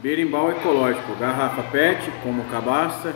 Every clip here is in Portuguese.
Berimbau ecológico, garrafa PET como cabaça,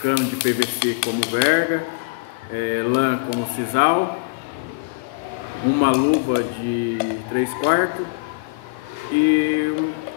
cano de PVC como verga, é, lã como sisal, uma luva de 3 quartos e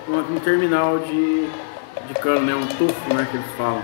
um, um, terminal de, de cano, né, um tufo né, que eles falam.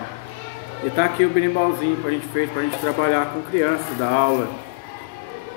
E tá aqui o berimbalzinho que a gente fez para a gente trabalhar com crianças, dar aula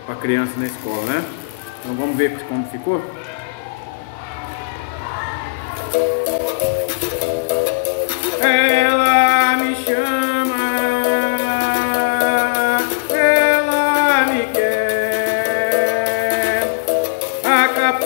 para criança na escola, né? Então vamos ver como ficou?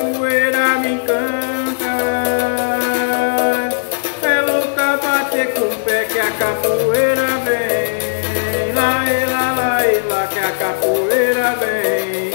Capoeira me encanta, é luta bater com o pé que a capoeira vem, lá, lá, lá, lá, que a capoeira vem,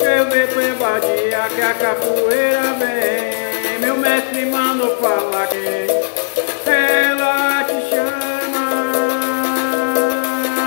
eu depois vadia que a capoeira vem, meu mestre mandou falar que ela te chama,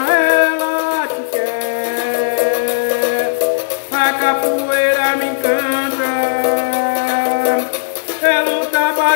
ela te quer. Capoeira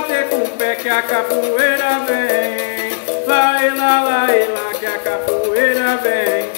bater com o pé que a capoeira vem. Lá, e lá, lá, e lá que a capoeira vem.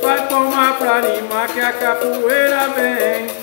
Vai tomar pra animar que a capoeira vem.